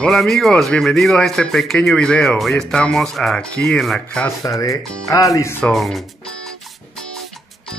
Hola amigos, bienvenidos a este pequeño video. Hoy estamos aquí en la casa de Allison.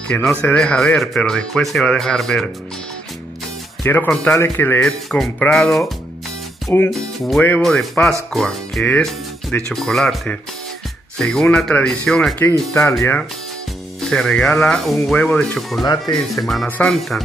Que no se deja ver, pero después se va a dejar ver. Quiero contarles que le he comprado un huevo de Pascua, que es de chocolate. Según la tradición aquí en Italia, se regala un huevo de chocolate en Semana Santa.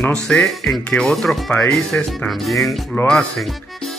No sé en qué otros países también lo hacen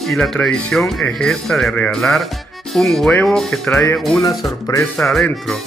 y la tradición es esta de regalar un huevo que trae una sorpresa adentro.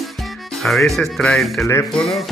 A veces traen teléfonos,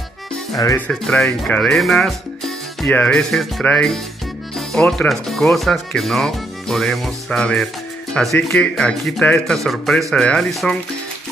a veces traen cadenas y a veces traen otras cosas que no podemos saber. Así que aquí está esta sorpresa de Allison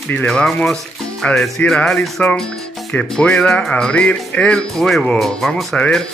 y le vamos a decir a Allison que pueda abrir el huevo. Vamos a ver.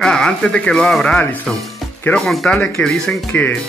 Ah, antes de que lo abra Allison, quiero contarles que dicen que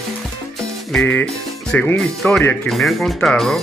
eh, según historia que me han contado,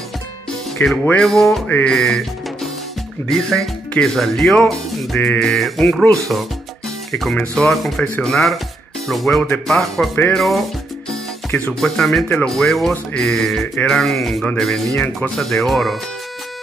que el huevo eh, dicen que salió de un ruso que comenzó a confeccionar los huevos de Pascua, pero que supuestamente los huevos eh, eran donde venían cosas de oro,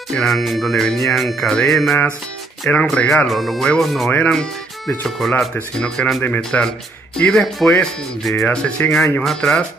eran donde venían cadenas, eran regalos, los huevos no eran de chocolate, sino que eran de metal. Y después, de hace 100 años atrás,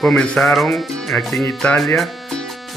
comenzaron aquí en Italia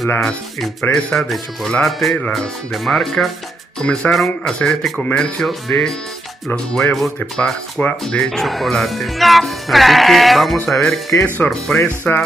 las empresas de chocolate, las de marca, comenzaron a hacer este comercio de los huevos de Pascua de chocolate. Así que vamos a ver qué sorpresa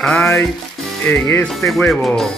hay en este huevo.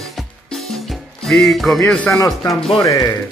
Y comienzan los tambores.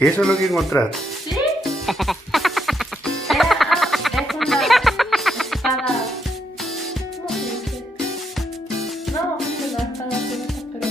¿Eso es lo que encontraste? ¿Sí? es una espada... ¿Cómo se dice? No, es una espada pero...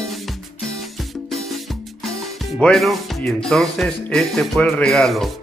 Bueno, y entonces este fue el regalo.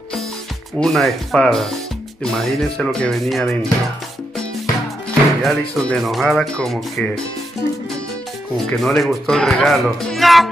Una espada. Imagínense lo que venía dentro. Y Alison de enojada como que... Como que no le gustó el regalo. ¡No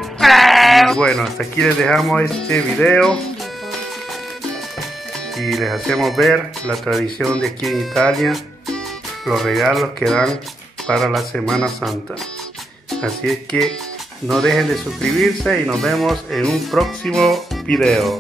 Y bueno, hasta aquí les dejamos este video. Y les hacemos ver la tradición de aquí en Italia. Los regalos que dan para la Semana Santa. Así es que no dejen de suscribirse y nos vemos en un próximo video.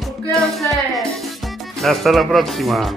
Hasta la próxima.